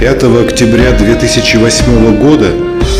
5 октября 2008 года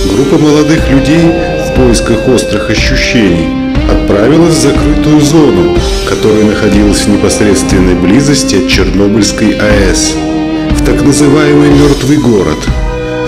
группа молодых людей в поисках острых ощущений отправилась в закрытую зону, которая находилась в непосредственной близости от Чернобыльской АЭС, в так называемый «мертвый город».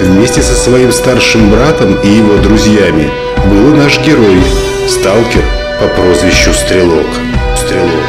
Вместе со своим старшим братом и его друзьями был наш герой, сталкер по прозвищу Стрелок. Стрелок.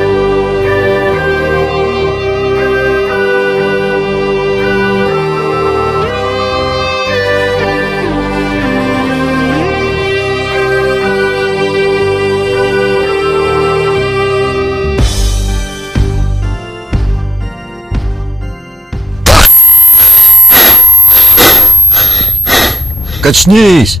Качнись!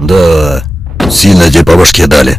Да, сильно тебе по башке дали.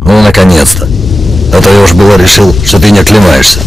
Ну, наконец-то. А то я уж было решил, что ты не оклемаешься.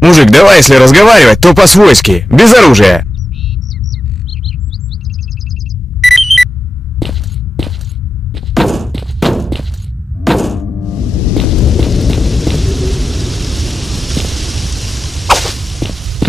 Мужик, давай, если разговаривать, то по-свойски, без оружия.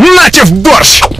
Нате в борщ!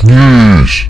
Качнись.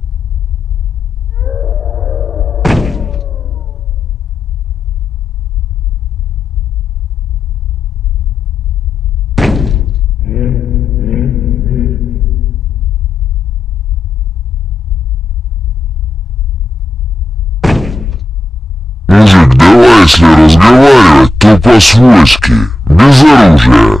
Мужик, давай, если разговаривать, то по-свойски, без оружия.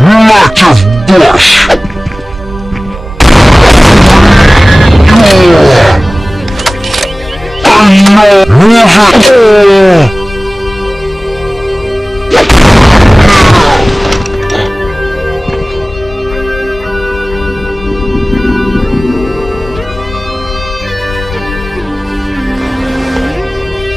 Нате в борщ! Мужик!